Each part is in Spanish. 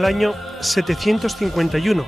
El año 751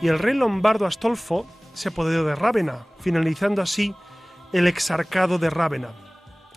y el rey lombardo Astolfo se apoderó de Rávena, finalizando así el exarcado de Rávena.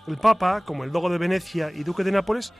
El Papa, como el dogo de Venecia y duque de Nápoles,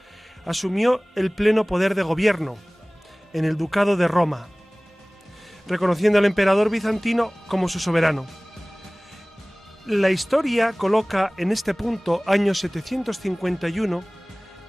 asumió el pleno poder de gobierno en el ducado de Roma, reconociendo al emperador bizantino como su soberano. La historia coloca en este punto, año 751,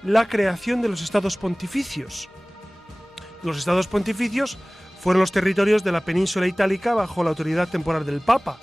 la creación de los estados pontificios, los estados pontificios fueron los territorios de la península itálica bajo la autoridad temporal del Papa,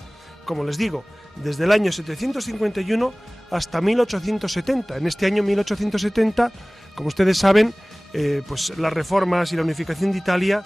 como les digo, desde el año 751 hasta 1870. En este año 1870, como ustedes saben, eh, pues las reformas y la unificación de Italia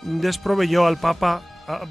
desproveyó al Papa,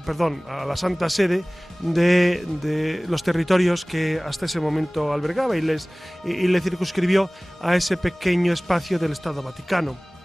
perdón, a la Santa Sede de, los territorios que hasta ese momento albergaba y, les, y le circunscribió a ese pequeño espacio del Estado Vaticano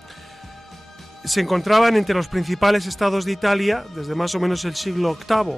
se encontraban entre los principales estados de Italia desde más o menos el siglo VIII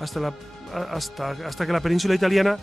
hasta, hasta, hasta que la península italiana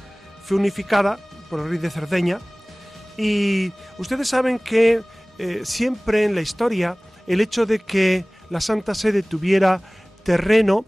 fue unificada por el rey de Cerdeña. Y ustedes saben que eh, siempre en la historia el hecho de que la Santa Sede tuviera terreno,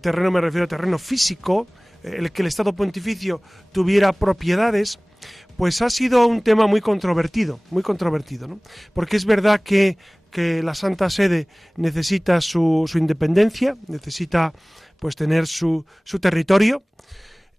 terreno me refiero a terreno físico, eh, el que el Estado pontificio tuviera propiedades, pues ha sido un tema muy controvertido, muy controvertido, ¿no? Porque es verdad que que la Santa Sede necesita su, independencia, necesita pues tener su, territorio.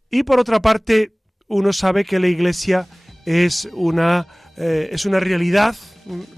Y por otra parte, uno sabe que la Iglesia es una, eh, es una realidad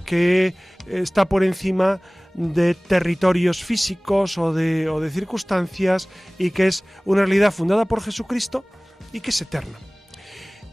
que está por encima de territorios físicos o de, o de circunstancias y que es una realidad fundada por Jesucristo y que es eterna.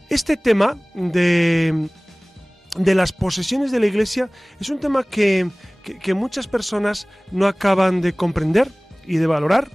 Este tema de, de las posesiones de la Iglesia es un tema que, muchas personas no acaban de comprender y de valorar.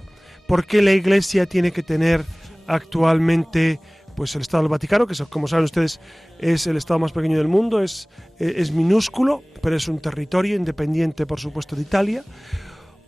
¿Por qué la Iglesia tiene que tener actualmente pues el Estado del Vaticano, que como saben ustedes es el Estado más pequeño del mundo, es, es minúsculo, pero es un territorio independiente, por supuesto, de Italia?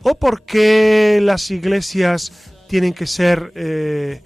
¿O por qué las iglesias tienen que ser eh,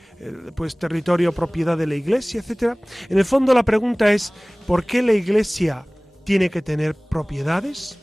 pues territorio propiedad de la iglesia, etcétera. En el fondo la pregunta es ¿por qué la iglesia tiene que tener propiedades?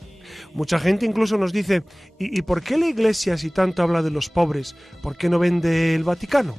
Mucha gente incluso nos dice ¿y, por qué la iglesia si tanto habla de los pobres? ¿Por qué no vende el Vaticano?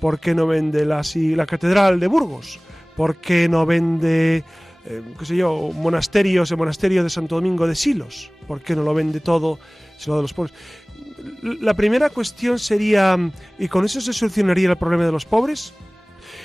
¿Por qué no vende la, la catedral de Burgos? ¿Por qué no vende eh, qué sé yo, monasterios, el monasterio de Santo Domingo de Silos? ¿Por qué no lo vende todo, sino de los pobres? La primera cuestión sería, ¿y con eso se solucionaría el problema de los pobres?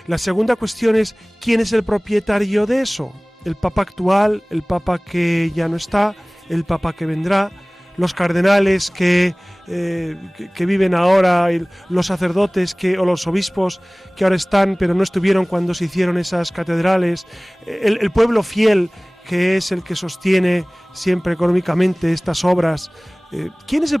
La segunda cuestión es, ¿quién es el propietario de eso? ¿El Papa actual? ¿El Papa que ya no está? ¿El Papa que vendrá? los cardenales que, eh, que, viven ahora, los sacerdotes que, o los obispos que ahora están pero no estuvieron cuando se hicieron esas catedrales, el, el pueblo fiel que es el que sostiene siempre económicamente estas obras, eh, ¿quién es el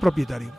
propietario?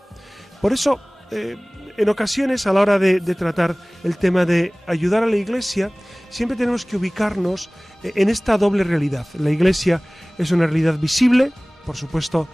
Por eso, eh, en ocasiones, a la hora de, tratar el tema de ayudar a la Iglesia, siempre tenemos que ubicarnos eh, en esta doble realidad. La Iglesia es una realidad visible, por supuesto,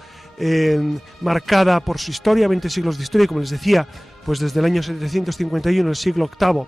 marcada por su historia, 20 siglos de historia, como les decía, pues desde el año 751, el siglo VIII,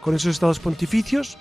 con esos estados pontificios,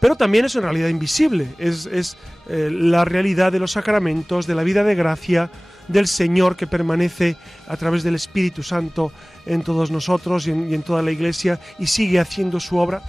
pero también es una realidad invisible, es, la realidad de los sacramentos, de la vida de gracia, del Señor que permanece a través del Espíritu Santo en todos nosotros y en, toda la Iglesia y sigue haciendo su obra.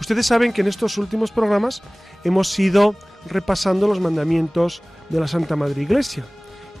Ustedes saben que en estos últimos programas hemos ido repasando los mandamientos de la Santa Madre Iglesia.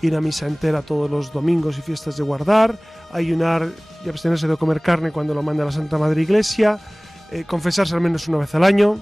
ir a misa entera todos los domingos y fiestas de guardar, ayunar y abstenerse de comer carne cuando lo manda la Santa Madre Iglesia, eh, confesarse al menos una vez al año,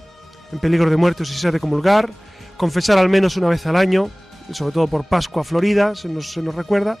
en peligro de muerte o si se ha de comulgar, confesar al menos una vez al año, sobre todo por Pascua Florida, se nos, se nos recuerda.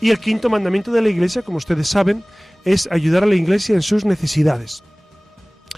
Y el quinto mandamiento de la Iglesia, como ustedes saben, es ayudar a la Iglesia en sus necesidades.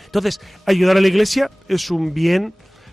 Entonces, ayudar a la Iglesia es un bien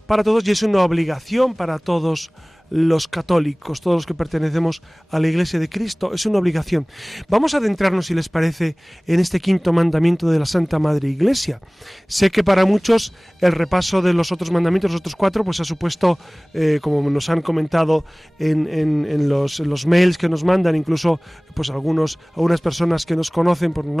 para todos y es una obligación para todos los católicos, todos los que pertenecemos a la Iglesia de Cristo, es una obligación. Vamos a adentrarnos, si les parece, en este quinto mandamiento de la Santa Madre Iglesia. Sé que para muchos el repaso de los otros mandamientos, los otros cuatro, pues ha supuesto, eh, como nos han comentado en, los, los, mails que nos mandan, incluso pues algunos, algunas personas que nos conocen, pues nos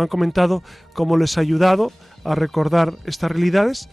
han comentado cómo les ha ayudado a recordar estas realidades.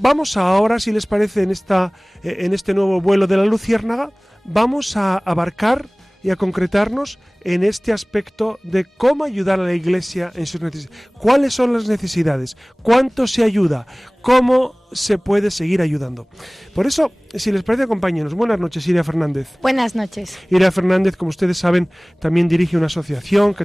Vamos ahora, si les parece, en, esta, eh, en este nuevo vuelo de la Luciérnaga, vamos a abarcar y a concretarnos en este aspecto de cómo ayudar a la Iglesia en sus necesidades. ¿Cuáles son las necesidades? ¿Cuánto se ayuda? ¿Cómo se puede seguir ayudando? Por eso, si les parece, acompáñenos. Buenas noches, Iria Fernández. Buenas noches. Iria Fernández, como ustedes saben, también dirige una asociación que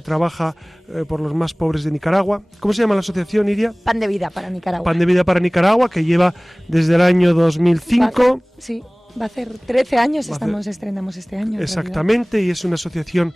trabaja eh, por los más pobres de Nicaragua. ¿Cómo se llama la asociación, Iria? Pan de Vida para Nicaragua. Pan de Vida para Nicaragua, que lleva desde el año 2005. Sí. Va a hacer 13 años, estamos estrenamos este año. Exactamente, y es una asociación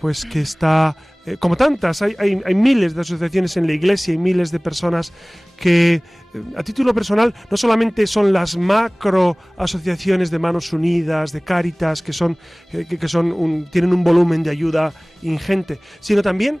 pues que está, eh, como tantas, hay, hay, hay, miles de asociaciones en la iglesia y miles de personas que eh, a título personal no solamente son las macro asociaciones de Manos Unidas, de Cáritas, que, son, eh, que, son tienen un volumen de ayuda ingente, sino también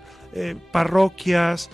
parroquias,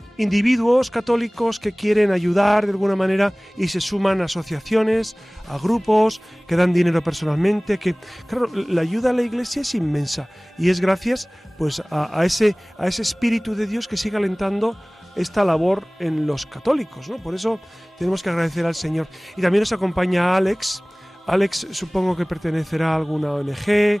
individuos católicos que quieren ayudar de alguna manera y se suman a asociaciones, a grupos, que dan dinero personalmente, que claro, la ayuda a la iglesia es inmensa y es gracias pues a, ese, a ese espíritu de Dios que sigue alentando esta labor en los católicos, ¿no? Por eso tenemos que agradecer al Señor. Y también nos acompaña Alex. Alex supongo que pertenecerá a alguna ONG,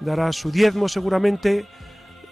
dará su diezmo seguramente.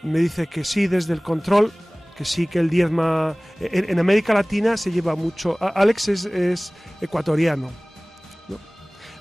Me dice que sí desde el control que sí que el diezma... En, América Latina se lleva mucho... Alex es, ecuatoriano.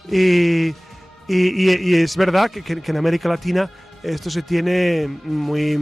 Y, es verdad que, en América Latina esto se tiene muy,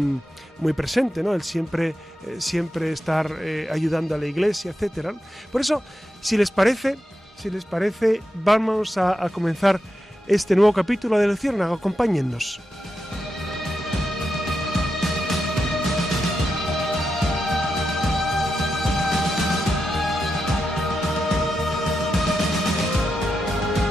muy presente, ¿no? El siempre, eh, siempre estar eh, ayudando a la iglesia, etcétera. Por eso, si les parece, si les parece, vamos a, comenzar este nuevo capítulo de Luciérnaga. Acompáñennos.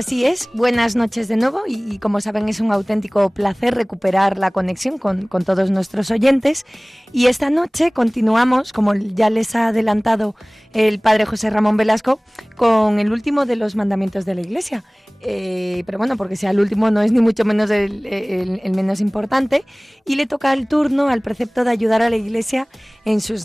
Así es, buenas noches de nuevo y, como saben es un auténtico placer recuperar la conexión con, todos nuestros oyentes y esta noche continuamos, como ya les ha adelantado el padre José Ramón Velasco, con el último de los mandamientos de la Iglesia. Eh, pero bueno, porque sea el último no es ni mucho menos el, el menos importante y le toca el turno al precepto de ayudar a la Iglesia en sus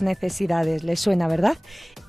necesidades. ¿Les suena, verdad?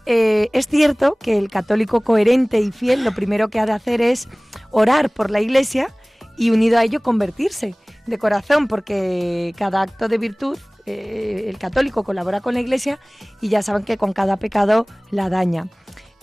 Eh, es cierto que el católico coherente y fiel lo primero que ha de hacer es orar por la Iglesia y unido a ello convertirse de corazón, porque cada acto de virtud eh, el católico colabora con la Iglesia y ya saben que con cada pecado la daña.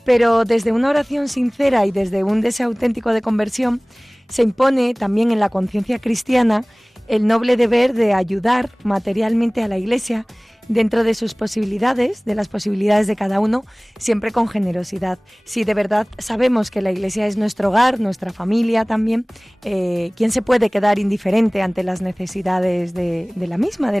Pero desde una oración sincera y desde un deseo auténtico de conversión, se impone también en la conciencia cristiana el noble deber de ayudar materialmente a la Iglesia dentro de sus posibilidades, de las posibilidades de cada uno, siempre con generosidad. Si de verdad sabemos que la Iglesia es nuestro hogar, nuestra familia también, eh, ¿quién se puede quedar indiferente ante las necesidades de, de la misma, de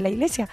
la Iglesia?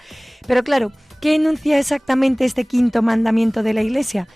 Pero claro, ¿qué enuncia exactamente este quinto mandamiento de la Iglesia?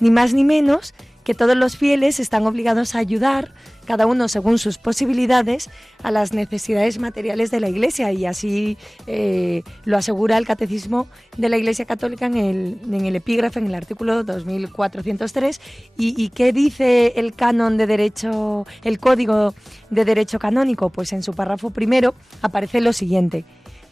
Ni más ni menos que todos los fieles están obligados a ayudar, cada uno según sus posibilidades, a las necesidades materiales de la Iglesia y así eh, lo asegura el Catecismo de la Iglesia Católica en el, en el epígrafe, en el artículo 2403. ¿Y, ¿Y qué dice el canon de derecho, el Código de Derecho Canónico? Pues en su párrafo primero aparece lo siguiente.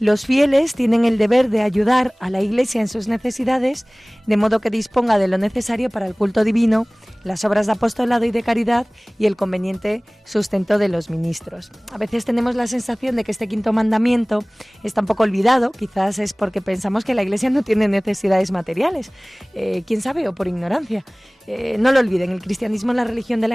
Los fieles tienen el deber de ayudar a la Iglesia en sus necesidades, de modo que disponga de lo necesario para el culto divino, las obras de apostolado y de caridad y el conveniente sustento de los ministros. A veces tenemos la sensación de que este quinto mandamiento está un poco olvidado, quizás es porque pensamos que la Iglesia no tiene necesidades materiales, eh, quién sabe, o por ignorancia. Eh, no lo olviden, el cristianismo es la religión de la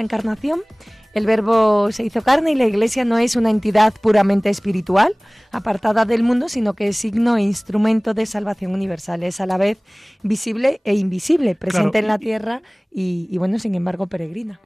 encarnación, el verbo se hizo carne y la Iglesia no es una entidad puramente espiritual, apartada del mundo, sino que es signo e instrumento de salvación universal. Es a la vez visible e invisible, presente en la tierra y, bueno, sin embargo, peregrina.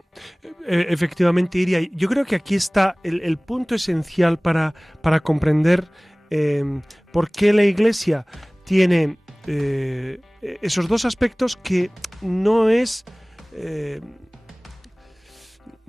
E, efectivamente, Iria. Yo creo que aquí está el, punto esencial para, para comprender eh, por qué la Iglesia tiene eh, esos dos aspectos que no es... Eh,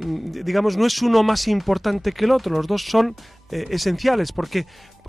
digamos, no es uno más importante que el otro, los dos son eh, esenciales, porque,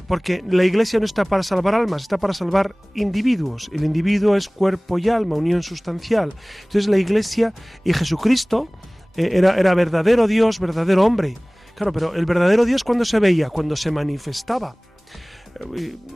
porque la iglesia no está para salvar almas, está para salvar individuos. El individuo es cuerpo y alma, unión sustancial. Entonces la iglesia y Jesucristo era, era verdadero Dios, verdadero hombre. Claro, pero el verdadero Dios cuando se veía, cuando se manifestaba.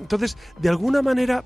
Entonces, de alguna manera,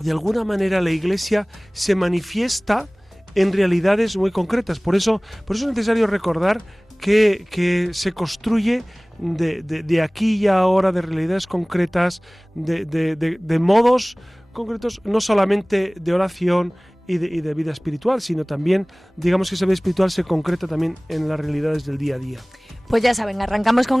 de alguna manera la iglesia se manifiesta en realidades muy concretas. Por eso, por eso es necesario recordar que, se construye de, aquí y ahora, de realidades concretas, de, modos concretos, no solamente de oración y de, vida espiritual, sino también, digamos que esa vida espiritual se concreta también en las realidades del día a día. Pues ya saben, arrancamos con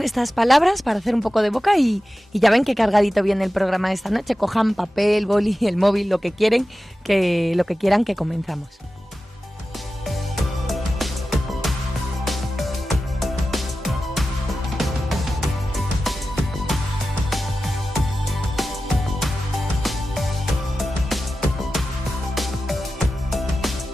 estas palabras para hacer un poco de boca y, ya ven que cargadito viene el programa de esta noche. Cojan papel, boli, el móvil, lo que quieren, lo que quieran que comenzamos.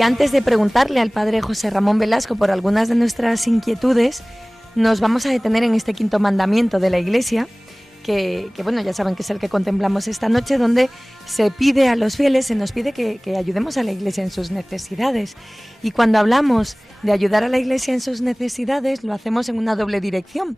Y antes de preguntarle al padre José Ramón Velasco por algunas de nuestras inquietudes, nos vamos a detener en este quinto mandamiento de la Iglesia, que, bueno, ya saben que es el que contemplamos esta noche, donde se pide a los fieles, se nos pide que, que, ayudemos a la Iglesia en sus necesidades. Y cuando hablamos de ayudar a la Iglesia en sus necesidades, lo hacemos en una doble dirección,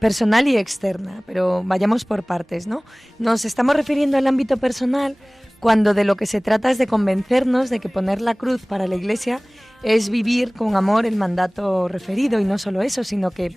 personal y externa, pero vayamos por partes, ¿no? Nos estamos refiriendo al ámbito personal cuando de lo que se trata es de convencernos de que poner la cruz para la Iglesia es vivir con amor el mandato referido y no solo eso, sino que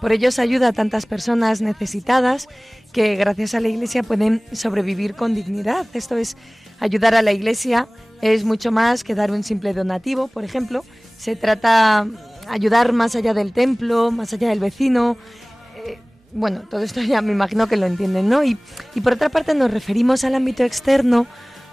por ello se ayuda a tantas personas necesitadas que gracias a la Iglesia pueden sobrevivir con dignidad. Esto es, ayudar a la Iglesia es mucho más que dar un simple donativo, por ejemplo. Se trata ayudar más allá del templo, más allá del vecino, bueno, todo esto ya me imagino que lo entienden, ¿no? Y, y por otra parte nos referimos al ámbito externo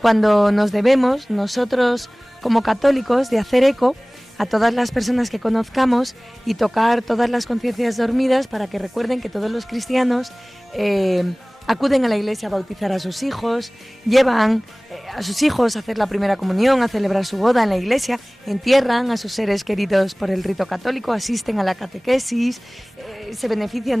cuando nos debemos, nosotros como católicos, de hacer eco a todas las personas que conozcamos y tocar todas las conciencias dormidas para que recuerden que todos los cristianos eh, acuden a la iglesia a bautizar a sus hijos, llevan eh, a sus hijos a hacer la primera comunión, a celebrar su boda en la iglesia, entierran a sus seres queridos por el rito católico, asisten a la catequesis, eh, se benefician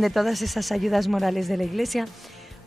de todas esas ayudas morales de la iglesia.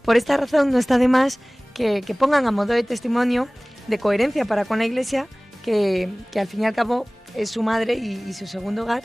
Por esta razón no está de más que, pongan a modo de testimonio de coherencia para con la iglesia que, que al fin y al cabo es su madre y, su segundo hogar,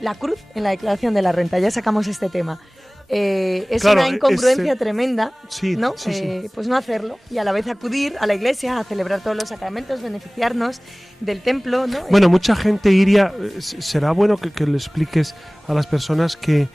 la cruz en la declaración de la renta. Ya sacamos este tema. Eh, es una incongruencia tremenda, ¿no? Eh, pues no hacerlo y a la vez acudir a la iglesia a celebrar todos los sacramentos, beneficiarnos del templo, ¿no? Bueno, mucha gente iría, será bueno que, que le expliques a las personas que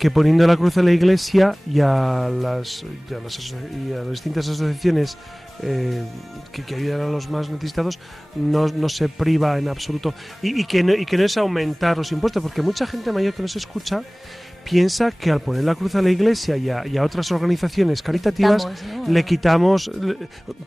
que poniendo la cruz en la iglesia y a las, y a las, distintas asociaciones eh, que, ayudan a los más necesitados no, no se priva en absoluto y, que no, y que no es aumentar los impuestos porque mucha gente mayor que nos escucha piensa que al poner la cruz a la iglesia y a, otras organizaciones caritativas le quitamos,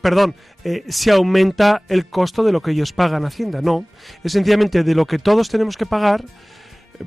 perdón, eh, se aumenta el costo de lo que ellos pagan a Hacienda. No, es sencillamente de lo que todos tenemos que pagar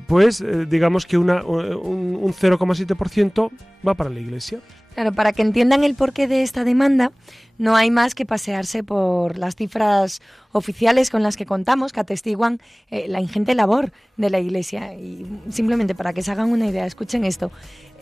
pues eh, digamos que una, un, un 0,7% va para la Iglesia. Claro, para que entiendan el porqué de esta demanda, no hay más que pasearse por las cifras oficiales con las que contamos, que atestiguan eh, la ingente labor de la Iglesia. Y simplemente para que se hagan una idea, escuchen esto.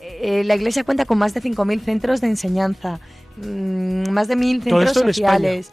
Eh, la Iglesia cuenta con más de 5.000 centros de enseñanza, Mm, más de mil centros sociales,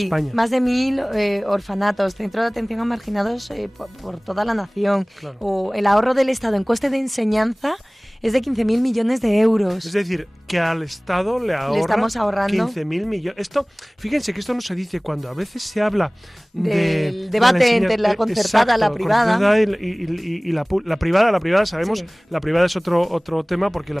más de mil eh, orfanatos, centros de atención a marginados eh, por, toda la nación, o el ahorro del Estado en coste de enseñanza es de 15.000 millones de euros. Es decir, que al Estado le, ahorra estamos ahorrando 15.000 millones. Esto, fíjense que esto no se dice cuando a veces se habla del debate entre la concertada, y la privada. Y, la, privada, la privada sabemos, la privada es otro otro tema porque la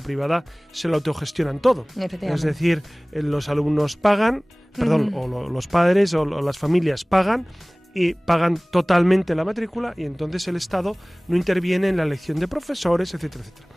privada se lo autogestionan todo. Es decir, eh, los alumnos pagan, perdón, o los padres o las familias pagan y pagan totalmente la matrícula y entonces el Estado no interviene en la elección de profesores, etcétera, etcétera.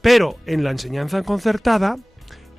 Pero en la enseñanza concertada,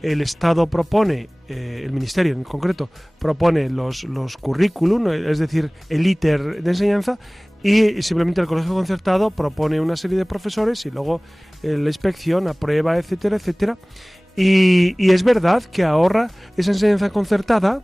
el Estado propone, eh, el Ministerio en concreto, propone los, los currículum, es decir, el ITER de enseñanza, y simplemente el colegio concertado propone una serie de profesores y luego eh, la inspección aprueba, etcétera, etcétera. Y, y es verdad que ahorra esa enseñanza concertada,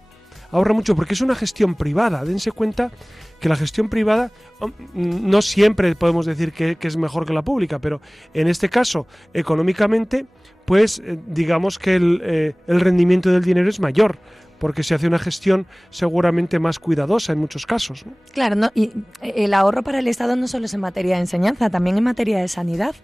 ahorra mucho porque es una gestión privada. Dense cuenta que la gestión privada um, no siempre podemos decir que, es mejor que la pública, pero en este caso, económicamente, pues eh, digamos que el, eh, el rendimiento del dinero es mayor porque se hace una gestión seguramente más cuidadosa en muchos casos. Claro, ¿no? y el ahorro para el Estado no solo es en materia de enseñanza, también en materia de sanidad,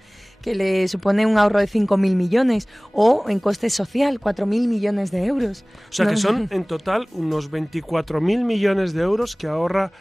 que le supone un ahorro de 5.000 millones, o en coste social, 4.000 millones de euros. O sea que son en total unos 24.000 millones de euros que ahorra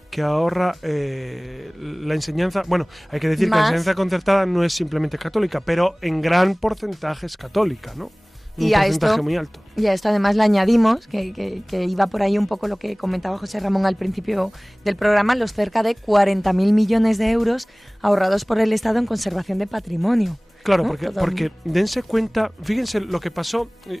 que ahorra eh, la enseñanza. Bueno, hay que decir que la enseñanza concertada no es simplemente católica, pero en gran porcentaje es católica, ¿no? y a esto, muy alto. Y a esto además le añadimos, que, que, iba por ahí un poco lo que comentaba José Ramón al principio del programa, los cerca de 40.000 millones de euros ahorrados por el Estado en conservación de patrimonio. Claro, porque, porque dense cuenta, fíjense lo que pasó, eh,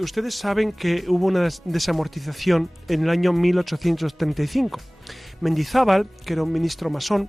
ustedes saben que hubo una desamortización en el año 1835. Mendizábal, que era un ministro masón,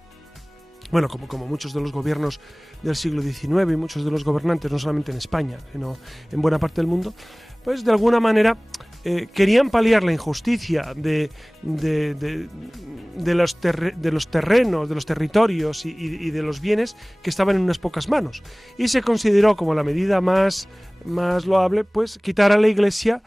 bueno, como, como muchos de los gobiernos del siglo XIX y muchos de los gobernantes, no solamente en España, sino en buena parte del mundo, pues de alguna manera eh, querían paliar la injusticia de, de, de, los, de los terrenos, de los territorios y, de los bienes que estaban en unas pocas manos. Y se consideró como la medida más, más loable, pues quitar a la Iglesia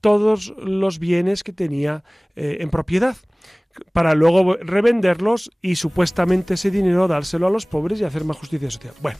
todos los bienes que tenía eh, en propiedad para luego revenderlos y supuestamente ese dinero dárselo a los pobres y hacer más justicia social. Bueno,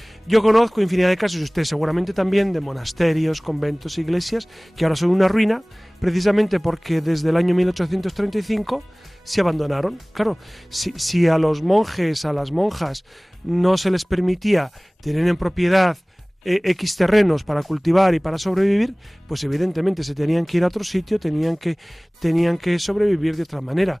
yo conozco infinidad de casos, y usted seguramente también, de monasterios, conventos, iglesias, que ahora son una ruina, precisamente porque desde el año 1835 se abandonaron. Claro, si, si a los monjes, a las monjas, no se les permitía tener en propiedad X terrenos para cultivar y para sobrevivir, pues evidentemente se tenían que ir a otro sitio, tenían que, tenían que sobrevivir de otra manera.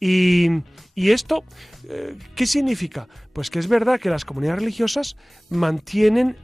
Y, esto, eh, ¿qué significa? Pues que es verdad que las comunidades religiosas mantienen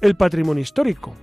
el patrimonio histórico.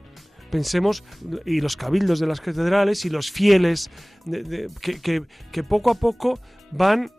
Pensemos, y los cabildos de las catedrales y los fieles, que, poco a poco van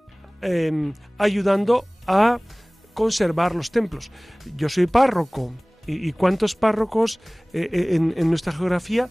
em, ayudando a conservar los templos. Yo soy párroco ¿Y, cuántos párrocos eh, eh, en, nuestra geografía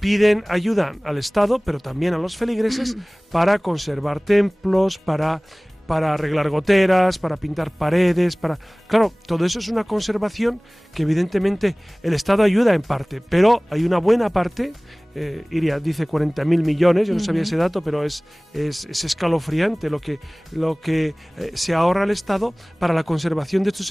piden ayuda al Estado, pero también a los feligreses, para conservar templos, para, para arreglar goteras, para pintar paredes, para... Claro, todo eso es una conservación que evidentemente el Estado ayuda en parte, pero hay una buena parte, eh, Iria dice 40.000 millones, yo no sabía ese dato, pero es, es, escalofriante lo que, lo que eh, se ahorra el Estado para la conservación de estos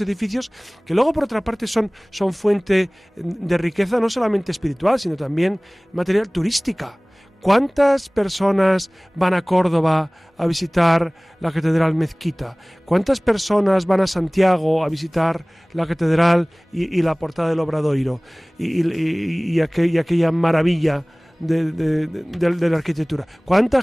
edificios, que luego por otra parte son, son fuente de riqueza no solamente espiritual, sino también material turística. ¿Cuántas personas van a Córdoba a visitar la Catedral Mezquita? ¿Cuántas personas van a Santiago a visitar la Catedral y, la Portada del Obradoiro? Y, aquella maravilla de, la arquitectura. ¿Cuánta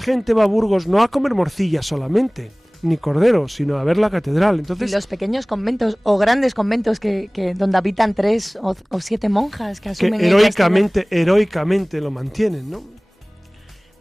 gente va a Burgos no a comer morcilla solamente? ni cordero, sino a ver la catedral. Entonces, y los pequeños conventos o grandes conventos que, donde habitan tres o, siete monjas que asumen que heroicamente, heroicamente lo mantienen, ¿no?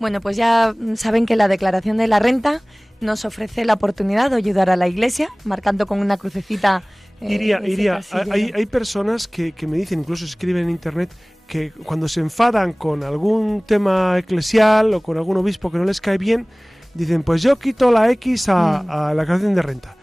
Bueno, pues ya saben que la declaración de la renta nos ofrece la oportunidad de ayudar a la iglesia, marcando con una crucecita. Eh, iría, iría. Hay, hay, personas que, que me dicen, incluso escriben en internet, que cuando se enfadan con algún tema eclesial o con algún obispo que no les cae bien, dicen, pues yo quito la X a, mm. a la declaración de renta.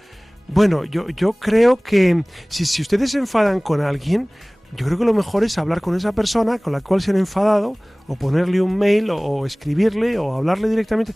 Bueno, yo, yo creo que si, si ustedes se enfadan con alguien, yo creo que lo mejor es hablar con esa persona con la cual se han enfadado o ponerle un mail o, escribirle o hablarle directamente,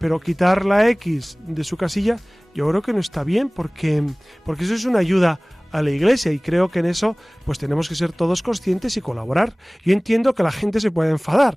pero quitar la X de su casilla yo creo que no está bien porque, porque eso es una ayuda a la iglesia y creo que en eso pues tenemos que ser todos conscientes y colaborar. Yo entiendo que la gente se puede enfadar,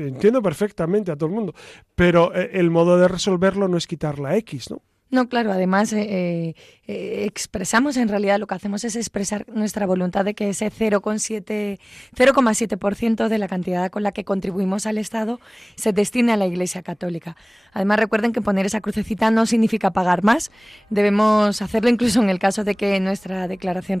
entiendo perfectamente a todo el mundo, pero eh, el modo de resolverlo no es quitar la X, ¿no? No, claro, además eh, eh, expresamos en realidad lo que hacemos es expresar nuestra voluntad de que ese 0,7% de la cantidad con la que contribuimos al Estado se destine a la Iglesia Católica. Además, recuerden que poner esa crucecita no significa pagar más, debemos hacerlo incluso en el caso de que nuestra declaración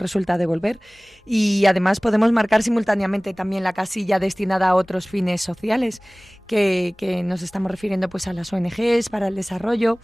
resulta devolver y además podemos marcar simultáneamente también la casilla destinada a otros fines sociales que, nos estamos refiriendo pues a las ONGs para el desarrollo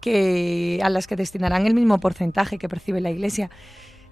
que, a las que destinarán el mismo porcentaje que percibe la Iglesia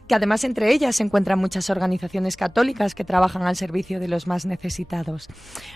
que además entre ellas se encuentran muchas organizaciones católicas que trabajan al servicio de los más necesitados.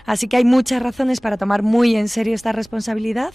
Así que hay muchas razones para tomar muy en serio esta responsabilidad.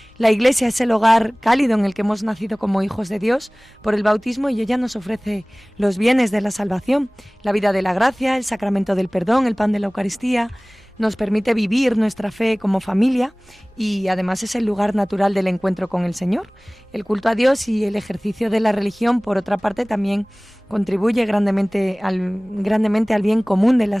La Iglesia es el hogar cálido en el que hemos nacido como hijos de Dios por el bautismo y ella nos ofrece los bienes de la salvación, la vida de la gracia, el sacramento del perdón, el pan de la Eucaristía, nos permite vivir nuestra fe como familia y además es el lugar natural del encuentro con el Señor. El culto a Dios y el ejercicio de la religión, por otra parte, también contribuye grandemente al, grandemente al bien común de la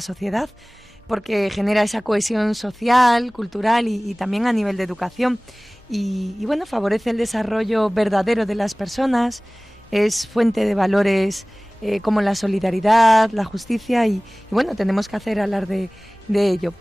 sociedad porque genera esa cohesión social, cultural y, también a nivel de educación. Y, bueno, favorece el desarrollo verdadero de las personas, es fuente de valores eh, como la solidaridad, la justicia y, bueno, tenemos que hacer alarde de ello.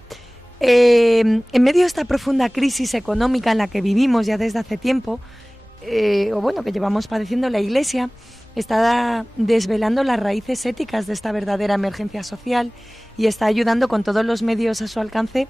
Eh, en medio de esta profunda crisis económica en la que vivimos ya desde hace tiempo, eh, o bueno, que llevamos padeciendo la Iglesia, está desvelando las raíces éticas de esta verdadera emergencia social y está ayudando con todos los medios a su alcance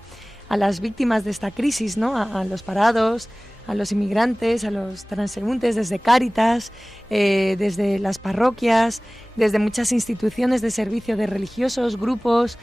a las víctimas de esta crisis, ¿no? a, los parados, a los inmigrantes, a los transeúntes, desde Cáritas, eh, desde las parroquias, desde muchas instituciones de servicio de religiosos, grupos,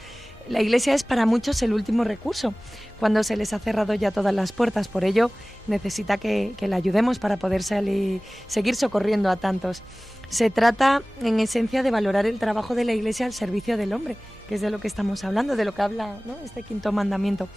la iglesia es para muchos el último recurso, cuando se les ha cerrado ya todas las puertas. Por ello, necesita que, que le ayudemos para poder salir, seguir socorriendo a tantos. Se trata, en esencia, de valorar el trabajo de la iglesia al servicio del hombre, que es de lo que estamos hablando, de lo que habla este quinto mandamiento.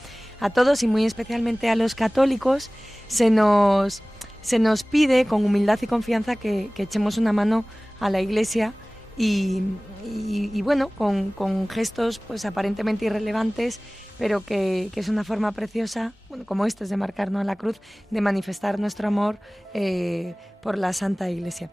A todos y muy especialmente a los católicos se nos, se nos pide con humildad y confianza que, que echemos una mano a la iglesia y, bueno, con, gestos pues aparentemente irrelevantes, pero que, es una forma preciosa, bueno, como este es de marcarnos en la cruz, de manifestar nuestro amor eh, por la Santa Iglesia.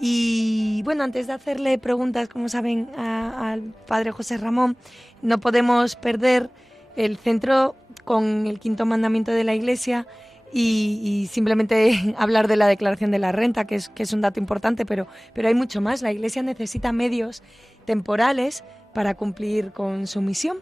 Y bueno, antes de hacerle preguntas, como saben, al Padre José Ramón, no podemos perder el centro con el quinto mandamiento de la Iglesia, y, simplemente hablar de la declaración de la renta, que es, que es un dato importante, pero, pero hay mucho más. La Iglesia necesita medios temporales para cumplir con su misión.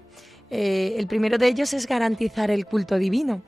Eh, el primero de ellos es garantizar el culto divino,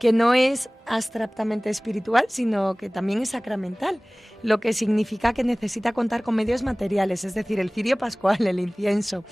que no es abstractamente espiritual, sino que también es sacramental, lo que significa que necesita contar con medios materiales, es decir, el cirio pascual, el incienso,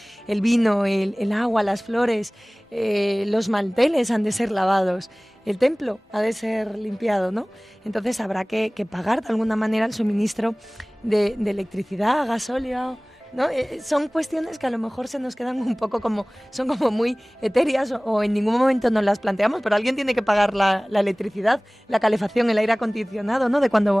el vino, el, agua, las flores, eh, los manteles han de ser lavados, el templo ha de ser limpiado, ¿no? Entonces habrá que, pagar de alguna manera el suministro de, de electricidad, gasóleo, ¿no? Eh, son cuestiones que a lo mejor se nos quedan un poco como, son como muy etéreas o, en ningún momento nos las planteamos, pero alguien tiene que pagar la, electricidad, la calefacción, el aire acondicionado, ¿no? De cuando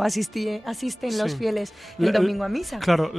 asisten los fieles el domingo a misa. Claro,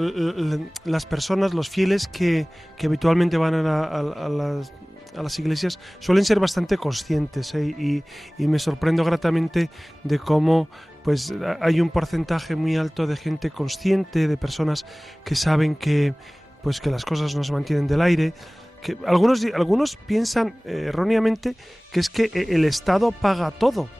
las personas, los fieles que, habitualmente van a, las a las iglesias suelen ser bastante conscientes ¿eh? y, y, me sorprendo gratamente de cómo pues hay un porcentaje muy alto de gente consciente, de personas que saben que pues que las cosas no se mantienen del aire, que algunos algunos piensan eh, erróneamente que es que eh, el Estado paga todo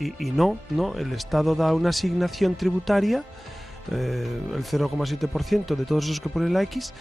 y, no, no, el Estado da una asignación tributaria eh, el 0,7% de todos esos que pone la X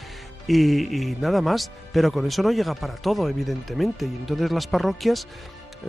y, y, nada más, pero con eso no llega para todo, evidentemente. Y entonces las parroquias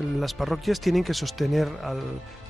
las parroquias tienen que sostener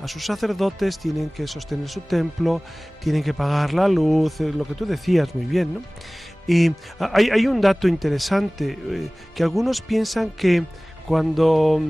a sus sacerdotes, tienen que sostener su templo, tienen que pagar la luz, eh, lo que tú decías muy bien, ¿no? Y hay, un dato interesante, eh, que algunos piensan que cuando,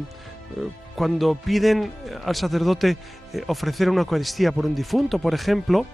eh, cuando piden al sacerdote ofrecer una Eucaristía por un difunto, por ejemplo,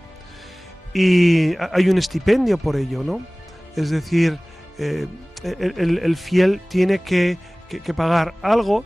y hay un estipendio por ello, ¿no? Es decir, el, fiel tiene que, que pagar algo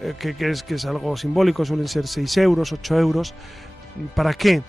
eh, que, es, que es algo simbólico, suelen ser 6 euros, 8 euros. ¿Para qué?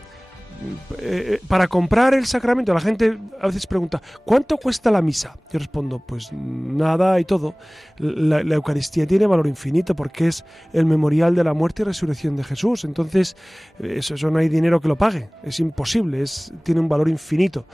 Eh, eh, para comprar el sacramento, la gente a veces pregunta, ¿cuánto cuesta la misa? Yo respondo, pues nada y todo. La, Eucaristía tiene valor infinito porque es el memorial de la muerte y resurrección de Jesús. Entonces, eso, eso no hay dinero que lo pague, es imposible, es, tiene un valor infinito.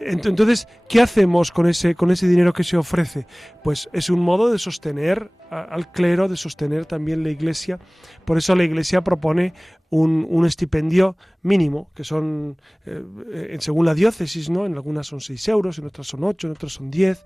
Entonces, ¿qué hacemos con ese, con ese dinero que se ofrece? Pues es un modo de sostener al clero, de sostener también la iglesia. Por eso la iglesia propone un, estipendio mínimo, que son, eh, según la diócesis, ¿no? En algunas son 6 euros, en otras son 8, en otras son 10.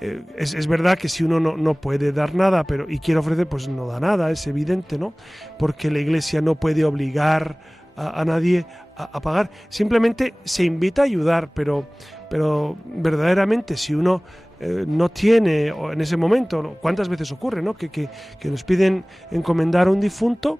Eh, es, verdad que si uno no, puede dar nada pero y quiere ofrecer, pues no da nada, es evidente, ¿no? Porque la iglesia no puede obligar a, nadie a, pagar. Simplemente se invita a ayudar, pero, pero verdaderamente si uno eh, no tiene o en ese momento, ¿cuántas veces ocurre, no? Que, que, nos piden encomendar a un difunto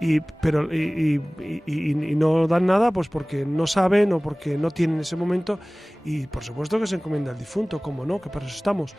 y, pero, y, no dan nada pues porque no saben o porque no tienen ese momento y por supuesto que se encomienda al difunto, como no, que para eso estamos.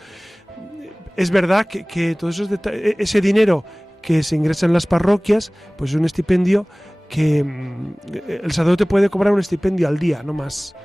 Es verdad que, que todo e, ese dinero que se ingresa en las parroquias, pues es un estipendio que mm, el sacerdote puede cobrar un estipendio al día, no más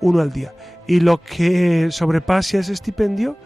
uno al día. Y lo que sobrepase ese estipendio,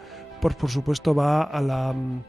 pues por supuesto va a la mm,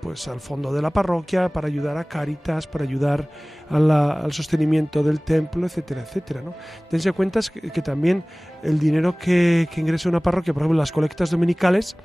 pues al fondo de la parroquia para ayudar a Cáritas, para ayudar al sostenimiento del templo, etcétera, etcétera. ¿no? Tense cuenta que, que, también el dinero que ingresa una parroquia, por ejemplo las colectas dominicales,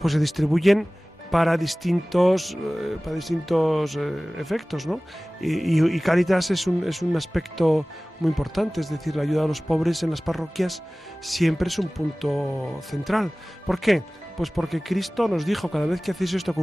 pues se distribuyen para distintos, eh, para distintos eh, efectos, ¿no? Y, y, Caritas es un, es un aspecto muy importante, es decir, la ayuda a los pobres en las parroquias siempre es un punto central. ¿Por qué? Pues porque Cristo nos dijo, cada vez que hacéis esto,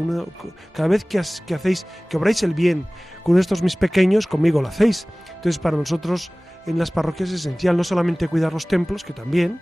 cada vez que hacéis, que obráis el bien con estos mis pequeños, conmigo lo hacéis. Entonces, para nosotros en las parroquias es esencial no solamente cuidar los templos, que también,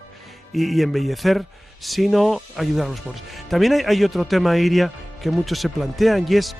y, embellecer, sino ayudar a los pobres. También hay, otro tema, Iria, que muchos se plantean y es,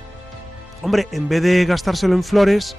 hombre, en vez de gastárselo en flores,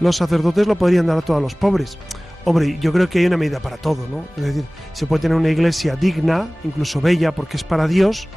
los sacerdotes lo podrían dar a todos los pobres. Hombre, yo creo que hay una medida para todo, ¿no? Es decir, se puede tener una iglesia digna, incluso bella, porque es para Dios,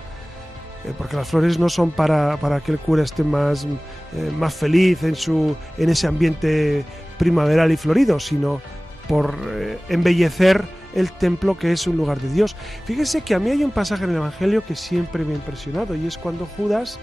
eh, porque las flores no son para, para que el cura esté más, eh, más feliz en, su, en ese ambiente primaveral y florido, sino por eh, embellecer el templo que es un lugar de Dios. Fíjese que a mí hay un pasaje en el Evangelio que siempre me ha impresionado y es cuando Judas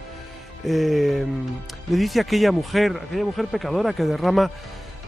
eh, le dice a aquella mujer, aquella mujer pecadora que derrama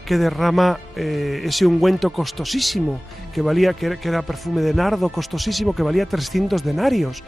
que derrama eh, ese ungüento costosísimo, que valía que era, perfume de nardo costosísimo, que valía 300 denarios.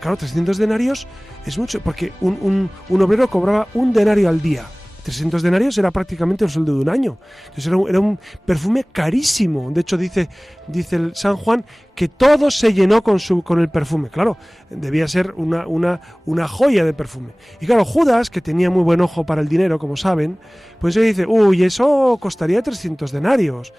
Claro, 300 denarios es mucho, porque un, un obrero cobraba un denario al día. 300 denarios era prácticamente el sueldo de un año. Entonces era un, perfume carísimo. De hecho, dice, dice San Juan que todo se llenó con, su, con el perfume. Claro, debía ser una, una, una joya de perfume. Y claro, Judas, que tenía muy buen ojo para el dinero, como saben, pues se dice, uy, eso costaría 300 denarios.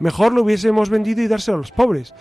Mejor lo hubiésemos vendido y dárselo a los pobres.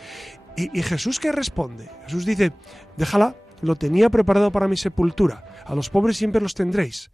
¿Y, y Jesús qué responde? Jesús dice, déjala, lo tenía preparado para mi sepultura. A los pobres siempre los tendréis.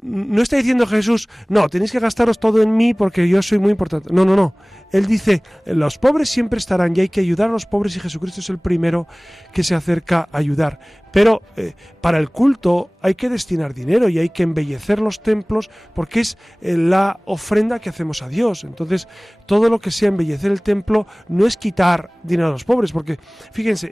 No está diciendo Jesús, no, tenéis que gastaros todo en mí porque yo soy muy importante. No, no, no. Él dice, los pobres siempre estarán y hay que ayudar a los pobres y Jesucristo es el primero que se acerca a ayudar. Pero eh, para el culto hay que destinar dinero y hay que embellecer los templos porque es eh, la ofrenda que hacemos a Dios. Entonces, todo lo que sea embellecer el templo no es quitar dinero a los pobres, porque fíjense,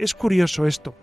es curioso esto.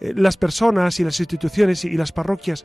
Eh, las personas y las instituciones y las parroquias,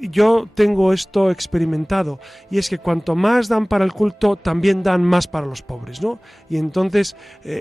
yo tengo esto experimentado y es que cuanto más dan para el culto, también dan más para los pobres, ¿no? Y entonces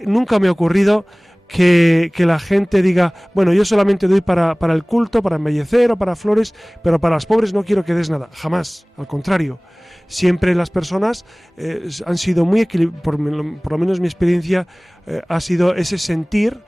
nunca me ha ocurrido que, la gente diga, bueno, yo solamente doy para, para, el culto, para embellecer o para flores, pero para los pobres no quiero que des nada. Jamás, al contrario. Siempre las personas eh, han sido muy equilibradas, por, lo menos mi experiencia eh, ha sido ese sentir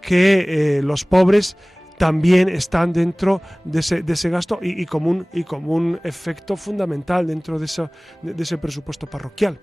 que eh, los pobres también están dentro de ese, de ese gasto y, como un, y como un efecto fundamental dentro de, eso, de ese presupuesto parroquial.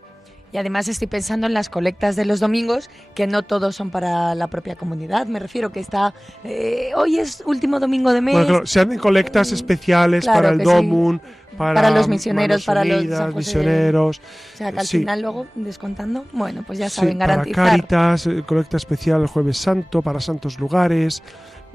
Y además estoy pensando en las colectas de los domingos, que no todos son para la propia comunidad. Me refiero que está. Eh, hoy es último domingo de mes. Bueno, claro, se hacen colectas mm, especiales para el Domun, para, los misioneros, para los misioneros. O sea, que al final luego, descontando, bueno, pues ya saben garantizar. Para Cáritas, eh, colecta especial el Jueves Santo, para santos lugares.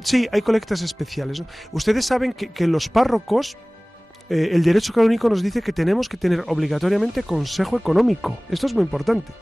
Sí, hay colectas especiales. Ustedes saben que, que los párrocos eh, el derecho canónico nos dice que tenemos que tener obligatoriamente consejo económico. Esto es muy importante.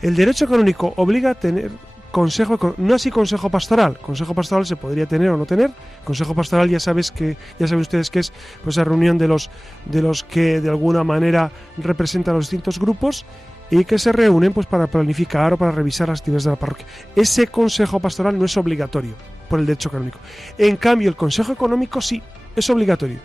El derecho canónico obliga a tener consejo no así consejo pastoral. Consejo pastoral se podría tener o no tener. Consejo pastoral ya sabes que ya saben ustedes que es pues la reunión de los de los que de alguna manera representan los distintos grupos y que se reúnen pues para planificar o para revisar las actividades de la parroquia. Ese consejo pastoral no es obligatorio por el derecho canónico. En cambio, el consejo económico sí es obligatorio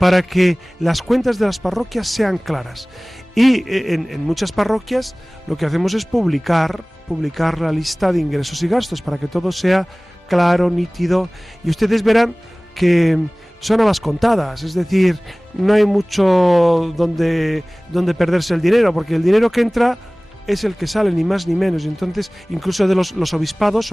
para que las cuentas de las parroquias sean claras. Y eh, en, muchas parroquias lo que hacemos es publicar, publicar la lista de ingresos y gastos para que todo sea claro, nítido. Y ustedes verán que son a contadas, es decir, no hay mucho donde, donde perderse el dinero, porque el dinero que entra es el que sale, ni más ni menos. Y entonces, incluso de los, los obispados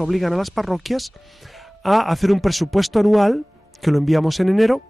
obligan a las parroquias a hacer un presupuesto anual, que lo enviamos en enero,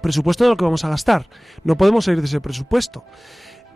presupuesto de lo que vamos a gastar. No podemos salir de ese presupuesto.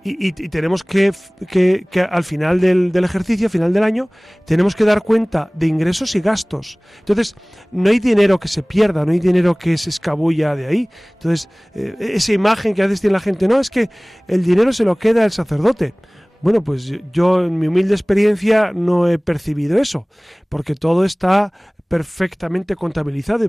Y, tenemos que, que, al final del, del, ejercicio, al final del año, tenemos que dar cuenta de ingresos y gastos. Entonces, no hay dinero que se pierda, no hay dinero que se escabulla de ahí. Entonces, eh, esa imagen que a veces tiene la gente, no, es que el dinero se lo queda el sacerdote. Bueno, pues yo en mi humilde experiencia no he percibido eso, porque todo está perfectamente contabilizado y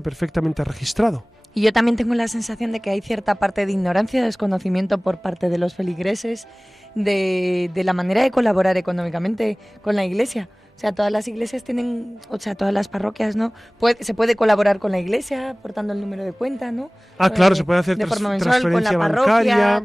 perfectamente registrado. Y yo también tengo la sensación de que hay cierta parte de ignorancia, desconocimiento por parte de los feligreses de, la manera de colaborar económicamente con la iglesia. O sea, todas las iglesias tienen, o sea, todas las parroquias, ¿no? se puede colaborar con la iglesia aportando el número de cuenta, ¿no? Ah, claro, se puede hacer de forma transferencia bancaria.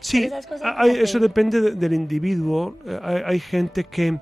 sí, eso depende del individuo. Eh, hay, gente que,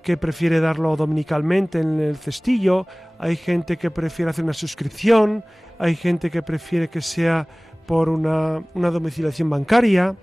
que prefiere darlo dominicalmente en el cestillo, hay gente que prefiere hacer una suscripción, hay gente que prefiere que sea por una, domiciliación bancaria,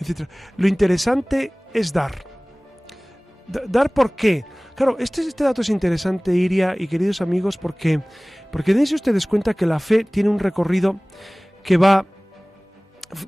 etc. Lo interesante es dar. ¿Dar por qué? Claro, este, este dato es interesante, Iria y queridos amigos, porque, porque dense ustedes cuenta que la fe tiene un recorrido que va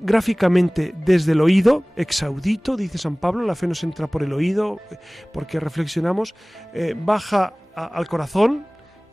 gráficamente desde el oído, exaudito, dice San Pablo, la fe nos entra por el oído, porque reflexionamos, eh, baja al corazón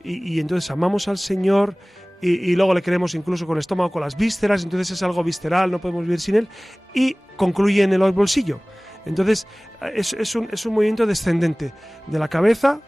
y, entonces amamos al Señor, y, luego le queremos incluso con el estómago, con las vísceras, entonces es algo visceral, no podemos vivir sin él, y concluye en el bolsillo. Entonces es, un, es un movimiento descendente de la cabeza,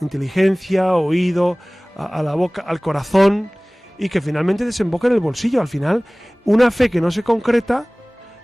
inteligencia, oído, a, la boca, al corazón, y que finalmente desemboca en el bolsillo. Al final, una fe que no se concreta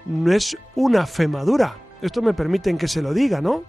no es una fe madura. Esto me permiten que se lo diga, ¿no?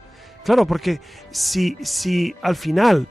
Claro, porque si, si al final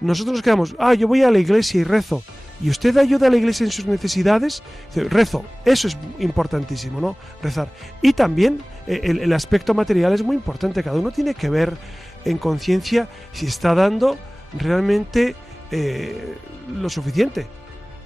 nosotros nos quedamos, ah, yo voy a la iglesia y rezo, y usted ayuda a la iglesia en sus necesidades, rezo, eso es importantísimo, ¿no? Rezar. Y también eh, el, aspecto material es muy importante, cada uno tiene que ver en conciencia si está dando realmente eh, lo suficiente.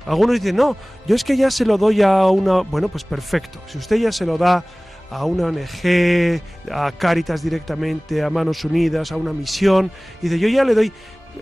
Algunos dicen, no, yo es que ya se lo doy a una... Bueno, pues perfecto. Si usted ya se lo da a una ONG, a Cáritas directamente, a Manos Unidas, a una misión, y dice, yo ya le doy,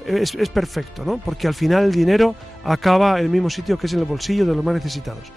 es, perfecto, ¿no? Porque al final el dinero acaba en el mismo sitio que es en el bolsillo de los más necesitados.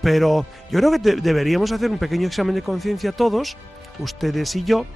Pero yo creo que deberíamos hacer un pequeño examen de conciencia todos, ustedes y yo,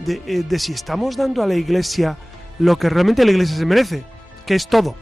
de, eh, de, si estamos dando a la iglesia lo que realmente la iglesia se merece, que es todo.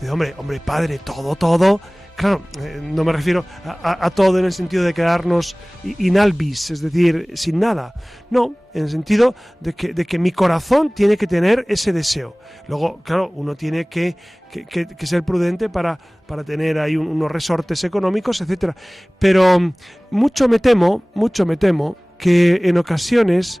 De, hombre, hombre, padre, todo, todo, Claro, eh, no me refiero a, todo en el sentido de quedarnos inalvis, es decir, sin nada. No, en el sentido de que, de que mi corazón tiene que tener ese deseo. Luego, claro, uno tiene que, que, ser prudente para, para tener ahí unos resortes económicos, etcétera. Pero mm, mucho me temo, mucho me temo que en ocasiones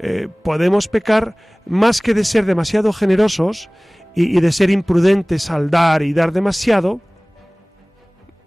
eh, podemos pecar más que de ser demasiado generosos y, y de ser imprudentes al dar y dar demasiado,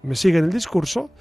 me siguen el discurso,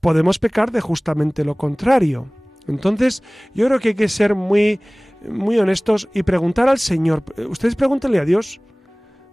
podemos pecar de justamente lo contrario. Entonces, yo creo que hay que ser muy, muy honestos y preguntar al Señor. Ustedes pregúntenle a Dios,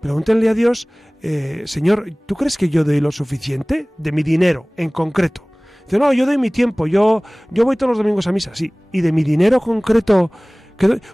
pregúntenle a Dios, eh, Señor, ¿tú crees que yo doy lo suficiente de mi dinero en concreto? Dice, no, yo doy mi tiempo, yo, yo voy todos los domingos a misa, sí, y de mi dinero concreto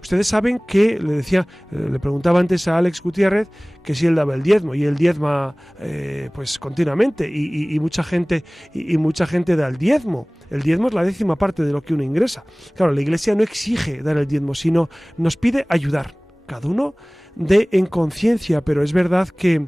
Ustedes saben que, le decía, eh, le preguntaba antes a Alex Gutiérrez que si él daba el diezmo, y él diezma eh, pues continuamente, y, mucha gente, y, mucha gente da el diezmo. El diezmo es la décima parte de lo que uno ingresa. Claro, la iglesia no exige dar el diezmo, sino nos pide ayudar. Cada uno de en conciencia, pero es verdad que,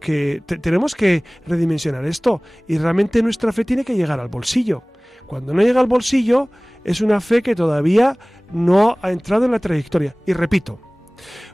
que tenemos que redimensionar esto y realmente nuestra fe tiene que llegar al bolsillo. Cuando no llega al bolsillo, es una fe que todavía no ha entrado en la trayectoria. Y repito,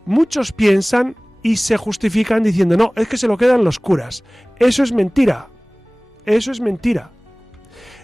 muchos piensan y se justifican diciendo, no, es que se lo quedan los curas. Eso es mentira. Eso es mentira.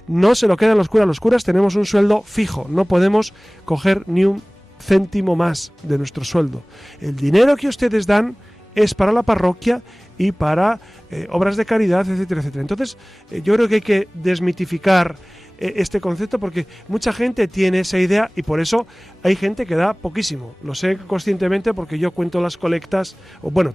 No se lo quedan los curas. Los curas tenemos un sueldo fijo. No podemos coger ni un céntimo más de nuestro sueldo. El dinero que ustedes dan es para la parroquia y para eh, obras de caridad, etcétera, etcétera. Entonces, eh, yo creo que hay que desmitificar este concepto porque mucha gente tiene esa idea y por eso hay gente que da poquísimo. Lo sé conscientemente porque yo cuento las colectas, o bueno,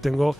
tengo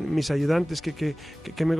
mis ayudantes que, que, que, me...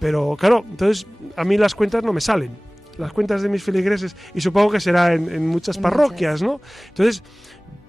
Pero claro, entonces a mí las cuentas no me salen las cuentas de mis feligreses y supongo que será en, muchas parroquias, ¿no? Entonces,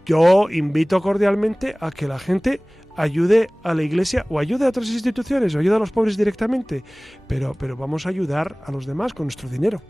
yo invito cordialmente a que la gente ayude a la iglesia o ayude a otras instituciones o ayude a los pobres directamente, pero, pero vamos a ayudar a los demás con nuestro dinero.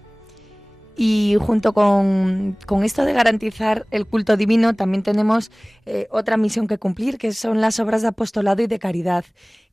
Y junto con, esto de garantizar el culto divino, también tenemos eh, otra misión que cumplir, que son las obras de apostolado y de caridad,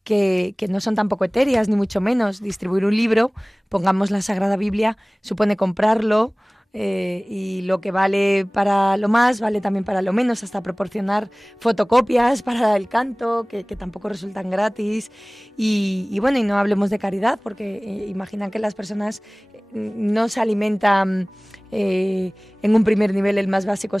que, que, no son tampoco etéreas, ni mucho menos. Distribuir un libro, pongamos la Sagrada Biblia, supone comprarlo, eh, y lo que vale para lo más vale también para lo menos, hasta proporcionar fotocopias para el canto, que, tampoco resultan gratis. Y, bueno, y no hablemos de caridad, porque eh, imaginan que las personas eh, no se alimentan en un primer nivel, el más básico,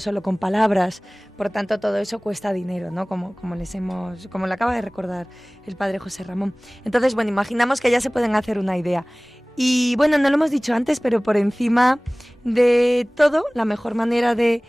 solo con palabras. Por tanto, todo eso cuesta dinero, ¿no? Como, como les hemos, como le acaba de recordar el padre José Ramón. Entonces, bueno, imaginamos que ya se pueden hacer una idea. Y bueno, no lo hemos dicho antes, pero por encima de todo, la mejor manera de,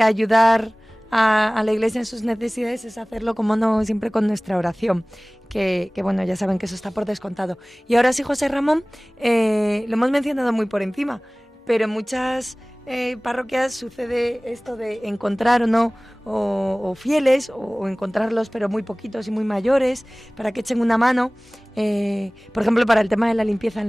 ayudar a, la iglesia en sus necesidades es hacerlo, como no, siempre con nuestra oración. Que, bueno, ya saben que eso está por descontado. Y ahora sí, José Ramón, eh, lo hemos mencionado muy por encima, pero muchas eh, parroquias sucede esto de encontrar o no o, fieles o, encontrarlos pero muy poquitos y muy mayores para que echen una mano, eh, por ejemplo para el tema de la limpieza en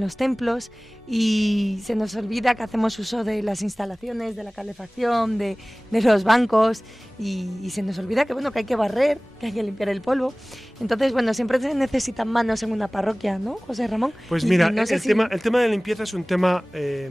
los templos y se nos olvida que hacemos uso de las instalaciones, de la calefacción, de, los bancos y, se nos olvida que bueno que hay que barrer, que hay que limpiar el polvo. Entonces bueno siempre se necesitan manos en una parroquia, ¿no, José Ramón? Pues mira, el, tema, el tema de limpieza es un tema eh,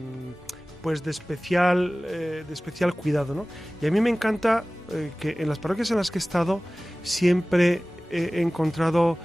pues de especial, eh, de especial cuidado. ¿no? Y a mí me encanta eh, que en las parroquias en las que he estado siempre he encontrado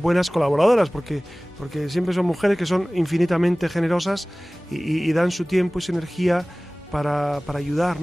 buenas colaboradoras, porque, porque siempre son mujeres que son infinitamente generosas y, dan su tiempo y su energía para, para ayudar.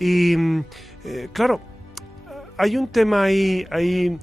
Y eh, claro, hay un tema ahí, ahí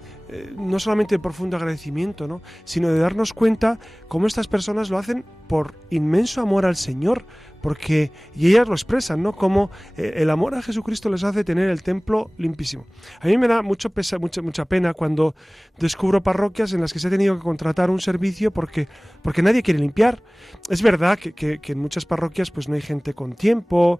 no solamente de profundo agradecimiento, ¿no? sino de darnos cuenta cómo estas personas lo hacen por inmenso amor al Señor, porque y ellas lo expresan, ¿no? Como eh, el amor a Jesucristo les hace tener el templo limpísimo. A mí me da mucho pesa, mucha, mucha pena cuando descubro parroquias en las que se ha tenido que contratar un servicio porque, porque nadie quiere limpiar. Es verdad que, en muchas parroquias pues no hay gente con tiempo,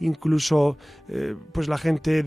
incluso eh, pues la gente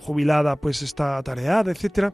jubilada pues está atareada, etcétera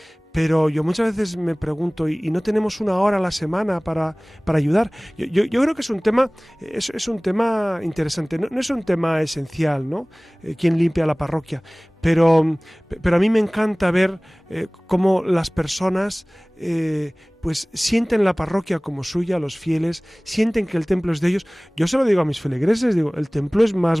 pero yo muchas veces me pregunto, ¿y, no tenemos una hora a la semana para, para ayudar? Yo, yo, creo que es un tema, es, es un tema interesante, no, es un tema esencial, ¿no? Eh, ¿Quién limpia la parroquia? Pero, pero a mí me encanta ver eh, cómo las personas eh, pues sienten la parroquia como suya, los fieles, sienten que el templo es de ellos. Yo se lo digo a mis feligreses, digo, el templo es más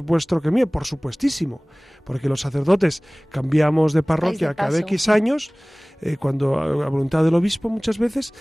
vuestro que mío, por supuestísimo, porque los sacerdotes cambiamos de parroquia cada X años eh, cuando a, voluntad del obispo muchas veces,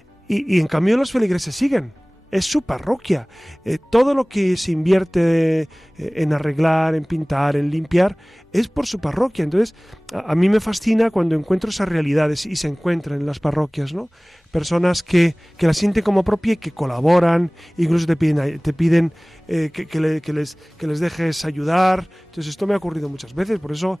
y, en cambio los feligreses siguen. Es su parroquia. Eh, todo lo que se invierte eh, en arreglar, en pintar, en limpiar, es por su parroquia. Entonces, a, mí me fascina cuando encuentro esas realidades y se encuentran en las parroquias, ¿no? Personas que, que la sienten como propia y que colaboran, incluso te piden, te piden que, que, les, que les dejes ayudar. Entonces, esto me ha ocurrido muchas veces. Por eso,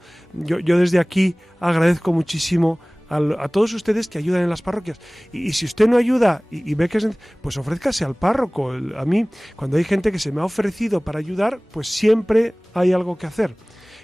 yo, yo desde aquí agradezco muchísimo a, todos ustedes que ayudan en las parroquias. Y, si usted no ayuda y, ve que es, pues ofrézcase al párroco. a mí, cuando hay gente que se me ha ofrecido para ayudar, pues siempre hay algo que hacer.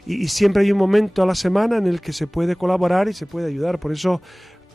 Y siempre hay un momento a la semana en el que se puede colaborar y se puede ayudar. Por eso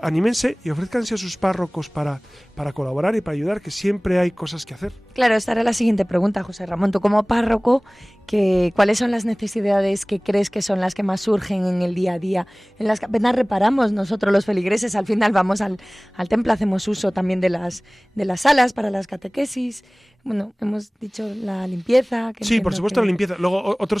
anímense y ofrezcanse a sus párrocos para, para colaborar y para ayudar, que siempre hay cosas que hacer. Claro, esta era la siguiente pregunta, José Ramón. Tú como párroco, que, ¿cuáles son las necesidades que crees que son las que más surgen en el día a día? En las que apenas reparamos nosotros los feligreses, al final vamos al, al templo, hacemos uso también de las, de las salas para las catequesis, bueno, hemos dicho la limpieza. sí, por supuesto la limpieza. Luego otro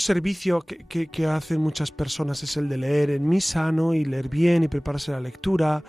servicio que, que, hacen muchas personas es el de leer en misa, ¿no? Y leer bien y prepararse la lectura,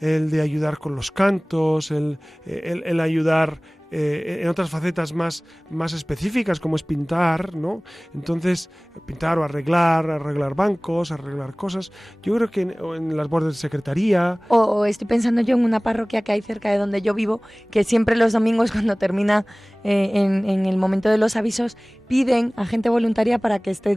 el de ayudar con los cantos, el, el, el ayudar eh, en otras facetas más, más específicas como es pintar, ¿no? Entonces, pintar o arreglar, arreglar bancos, arreglar cosas. Yo creo que en, las bordes de secretaría. O, estoy pensando yo en una parroquia que hay cerca de donde yo vivo, que siempre los domingos cuando termina eh, en, en el momento de los avisos, piden a gente voluntaria para que esté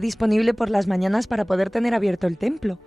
disponible por las mañanas para poder tener abierto el templo.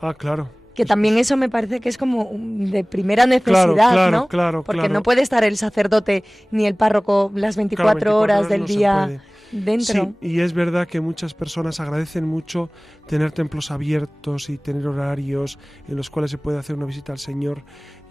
Ah, claro. Que también eso me parece que es como de primera necesidad, ¿no? Claro, Porque no puede estar el sacerdote ni el párroco las 24, horas del día dentro. Sí, y es verdad que muchas personas agradecen mucho tener templos abiertos y tener horarios en los cuales se puede hacer una visita al Señor.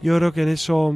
Yo creo que en eso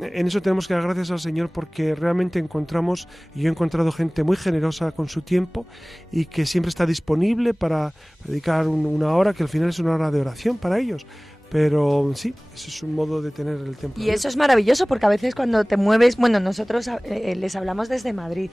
en eso tenemos que dar gracias al Señor porque realmente encontramos, y yo he encontrado gente muy generosa con su tiempo y que siempre está disponible para dedicar una hora, que al final es una hora de oración para ellos. Pero sí, eso es un modo de tener el templo. Y eso es maravilloso porque a veces cuando te mueves, bueno, nosotros eh, eh, les hablamos desde Madrid.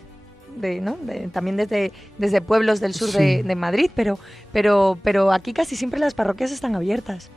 De, ¿no? también desde, desde pueblos del sur de, de, Madrid, pero, pero, pero aquí casi siempre las parroquias están abiertas.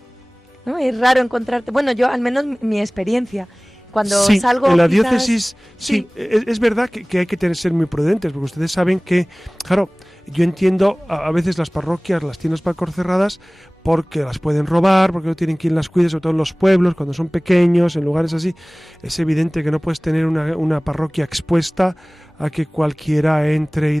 ¿no? Es raro encontrarte, bueno, yo al menos mi experiencia, cuando salgo... En la diócesis, sí, Es, verdad que, hay que tener, ser muy prudentes, porque ustedes saben que, claro, yo entiendo a, veces las parroquias las tienen para cerradas porque las pueden robar, porque no tienen quien las cuide, sobre todo en los pueblos, cuando son pequeños, en lugares así. Es evidente que no puedes tener una, una parroquia expuesta a que cualquiera entre y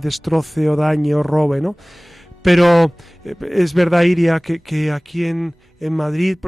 destroce o dañe o robe, ¿no? Pero eh, es verdad, Iria, que, que aquí en, en Madrid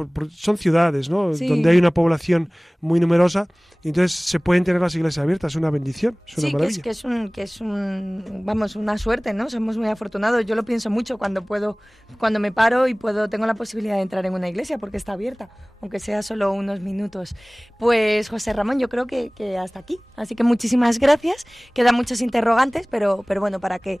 son ciudades, ¿no? Donde hay una población muy numerosa y entonces se pueden tener las iglesias abiertas, es una bendición, es una sí, maravilla. Que es, que es un, que es un, vamos, una suerte, ¿no? Somos muy afortunados. Yo lo pienso mucho cuando puedo, cuando me paro y puedo, tengo la posibilidad de entrar en una iglesia porque está abierta, aunque sea solo unos minutos. Pues José Ramón, yo creo que, que hasta aquí. Así que muchísimas gracias. Quedan muchos interrogantes, pero, pero bueno, para que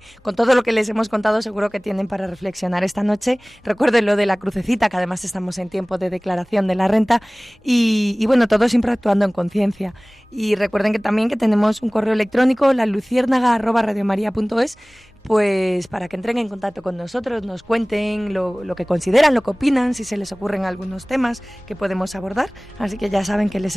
con todo lo que les hemos contado seguro que tienen para reflexionar esta noche. Recuerden lo de la crucecita, que además estamos en tiempo de declaración de la renta y, bueno, todo siempre actuando en conciencia y recuerden que también que tenemos un correo electrónico, la luciérnaga@radiomaria.es, pues para que entren en contacto con nosotros, nos cuenten lo, lo, que consideran, lo que opinan, si se les ocurren algunos temas que podemos abordar. Así que ya saben que les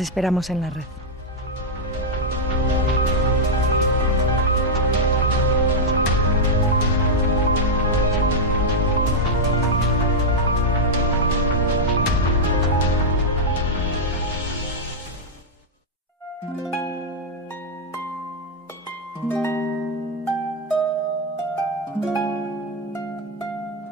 esperamos en la red.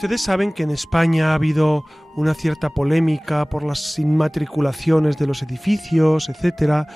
Ustedes saben que en España ha habido una cierta polémica por las inmatriculaciones de los edificios, etcétera,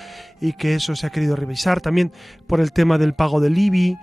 y que eso se ha querido revisar. También por el tema del pago del IBI,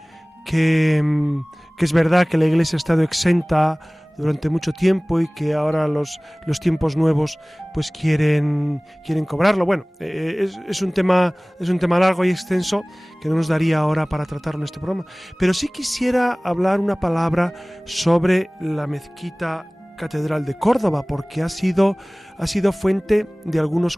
que, mm, que es verdad que la Iglesia ha estado exenta durante mucho tiempo y que ahora los, los tiempos nuevos pues quieren, quieren cobrarlo. Bueno, eh, es, es, un tema, es un tema largo y extenso que no nos daría ahora para tratarlo en este programa. Pero sí quisiera hablar una palabra sobre la mezquita Catedral de Córdoba, porque ha sido, ha sido fuente de algunos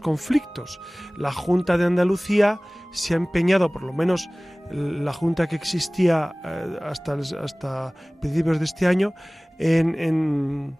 conflictos. La Junta de Andalucía se ha empeñado, por lo menos la Junta que existía eh, hasta, hasta principios de este año, en,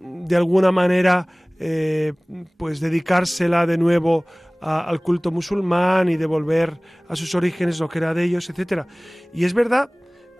de alguna manera eh, pues dedicársela de nuevo al culto musulmán y devolver a sus orígenes lo que era de ellos, etc. Y es verdad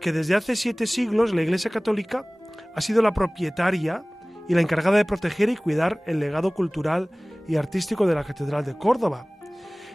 que desde hace siete siglos la Iglesia Católica ha sido la propietaria y la encargada de proteger y cuidar el legado cultural y artístico de la Catedral de Córdoba.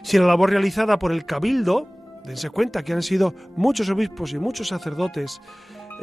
Si la labor realizada por el Cabildo, dense cuenta que han sido muchos obispos y muchos sacerdotes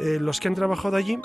eh, los que han trabajado allí,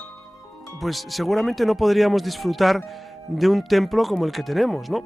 pues seguramente no podríamos disfrutar de un templo como el que tenemos, ¿no?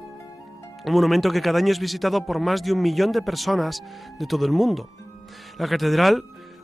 Un monumento que cada año es visitado por más de un millón de personas de todo el mundo. La catedral,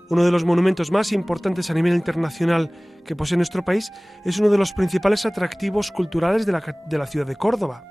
uno de los monumentos más importantes a nivel internacional que posee nuestro país, es uno de los principales atractivos culturales de la, ciudad de Córdoba.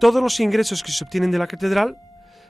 Todos los ingresos que se obtienen de la catedral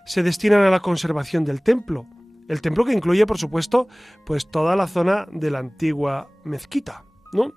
se destinan a la conservación del templo. El templo que incluye, por supuesto, pues toda la zona de la antigua mezquita, ¿no?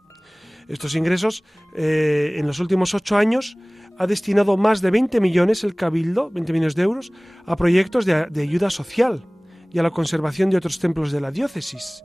Estos ingresos, eh, en los últimos ocho años, ha destinado más de 20 millones el Cabildo, 20 millones de euros, a proyectos de, ayuda social y a la conservación de otros templos de la diócesis.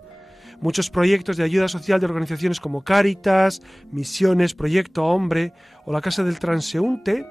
Muchos proyectos de ayuda social de organizaciones como Cáritas, Misiones, Proyecto Hombre o la Casa del Transeúnte,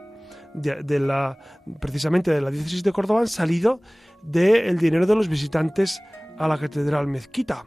precisamente de la diócesis de Córdoba, han salido del dinero de los visitantes a la Catedral Mezquita.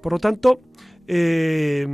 Por lo tanto, eh,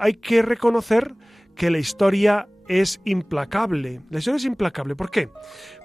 hay que reconocer que la historia es implacable. La historia es implacable. ¿Por qué?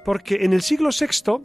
Porque en el siglo VI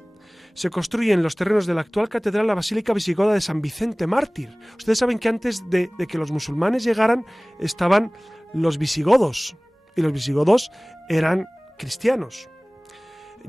se construye en los terrenos de la actual catedral la Basílica Visigoda de San Vicente Mártir. Ustedes saben que antes de, que los musulmanes llegaran estaban los visigodos y los visigodos eran cristianos.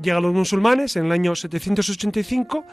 Llegan los musulmanes en el año 785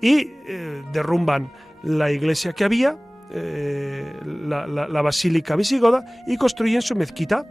y eh, derrumban la iglesia que había eh, la, basílica visigoda y construyen su mezquita.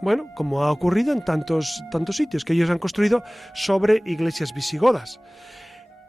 Bueno, como ha ocurrido en tantos, tantos sitios, que ellos han construido sobre iglesias visigodas.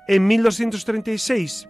En 1236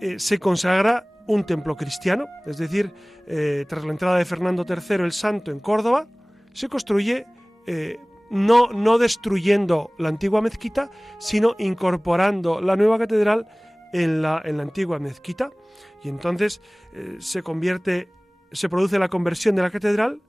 eh, se consagra un templo cristiano, es decir, eh, tras la entrada de Fernando III el Santo en Córdoba, se construye no, no destruyendo la antigua mezquita, sino incorporando la nueva catedral en la, en la antigua mezquita y entonces eh, se convierte, se produce la conversión de la catedral,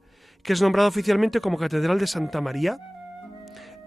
que es nombrada oficialmente como Catedral de Santa María,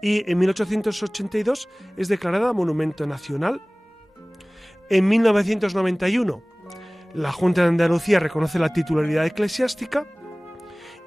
y en 1882 es declarada Monumento Nacional. En 1991 la Junta de Andalucía reconoce la titularidad eclesiástica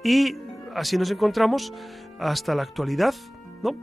y así nos encontramos hasta la actualidad, ¿no?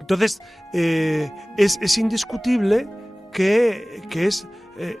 Entonces, eh, es, indiscutible que, es eh,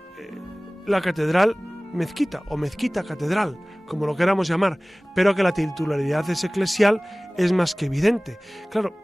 la catedral mezquita o mezquita catedral, como lo queramos llamar, pero que la titularidad es eclesial es más que evidente. Claro,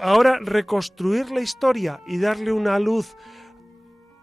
ahora reconstruir la historia y darle una luz,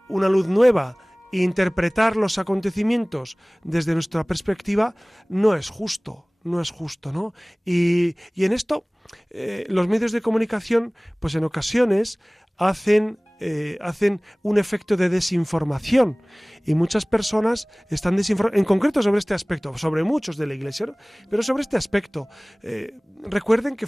una luz nueva, e interpretar los acontecimientos desde nuestra perspectiva no es justo, no es justo, ¿no? Y, en esto eh, los medios de comunicación, pues en ocasiones hacen eh, hacen un efecto de desinformación y muchas personas están desinformadas, en concreto sobre este aspecto, sobre muchos de la iglesia, pero sobre este aspecto. Eh, recuerden que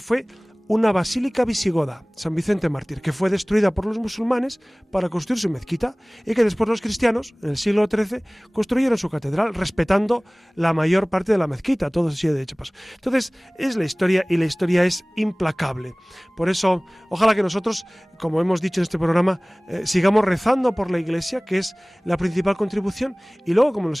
fue una basílica visigoda, San Vicente Mártir, que fue destruida por los musulmanes para construir su mezquita y que después los cristianos, en el siglo XIII, construyeron su catedral respetando la mayor parte de la mezquita, todo así de hecho. Entonces, es la historia y la historia es implacable. Por eso, ojalá que nosotros, como hemos dicho en este programa, eh, sigamos rezando por la iglesia, que es la principal contribución, y luego, como nos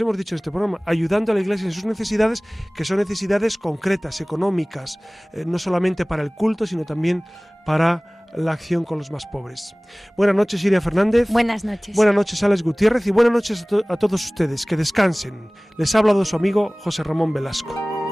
hemos dicho en este programa, ayudando a la iglesia en sus necesidades, que son necesidades concretas, económicas, eh, no solamente para el culto, sino también para la acción con los más pobres. Buenas noches, Iria Fernández. Buenas noches. Buenas noches, Alex Gutiérrez. Y buenas noches a, a todos ustedes. Que descansen. Les ha hablado su amigo José Ramón Velasco.